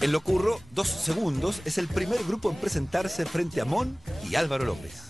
En Lo Curro, Dos Segundos es el primer grupo en presentarse frente a Mon y Álvaro López.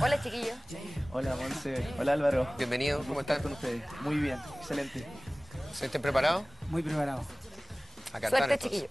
Hola, chiquillos. Hola, Monse. Hola, Álvaro. Bienvenido, ¿cómo están? con ustedes? Muy bien, excelente. ¿Se estén preparados? Muy preparado. A cantar Suerte, entonces. chiquillos.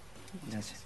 Gracias.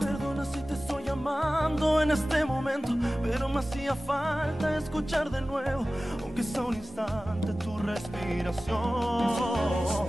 Perdona si te estoy llamando en este momento, pero me hacía falta escuchar de nuevo, aunque sea un instante, tu respiración.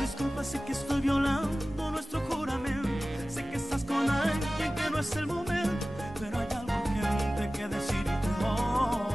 Disculpa, sé que estoy violando nuestro juramento, sé que estás con alguien que no es el momento, pero hay algo urgente que decir y tú no.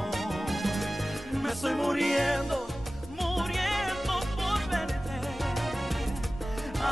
Me estoy muriendo, muriendo por verte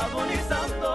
agonizando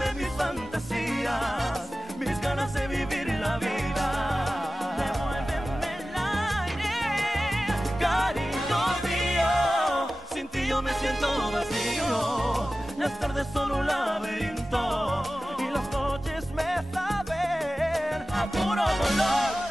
devuélveme mis fantasías, mis ganas de vivir la vida. Devuélveme el aire, cariño mío. Sin ti yo me siento vacío. Las tardes son un laberinto y las noches me saben a puro dolor.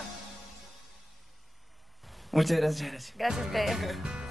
Muchas gracias. Gracias a ustedes.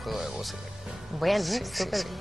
Juego de voces. Bueno, Sí, sí, súper sí. bien.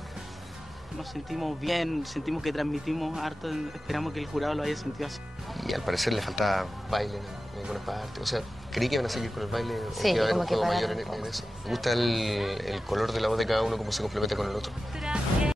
Nos sentimos bien, sentimos que transmitimos harto, esperamos que el jurado lo haya sentido así. Y al parecer le faltaba baile en, algunas partes. O sea, creí que iban a seguir con el baile o Sí, que iba a haber un juego mayor en, en eso. Me gusta el, el color de la voz de cada uno, cómo se complementa con el otro.